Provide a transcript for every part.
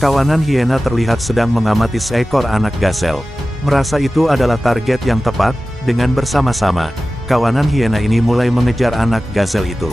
Kawanan hiena terlihat sedang mengamati seekor anak gazel. Merasa itu adalah target yang tepat, dengan bersama-sama, kawanan hiena ini mulai mengejar anak gazel itu.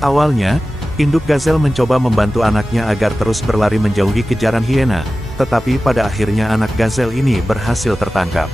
Awalnya, induk gazel mencoba membantu anaknya agar terus berlari menjauhi kejaran hiena, tetapi pada akhirnya anak gazel ini berhasil tertangkap.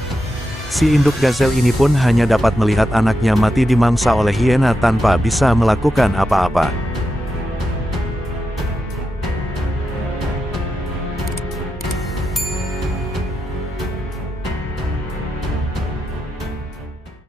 Si induk gazel ini pun hanya dapat melihat anaknya mati dimangsa oleh hiena tanpa bisa melakukan apa-apa.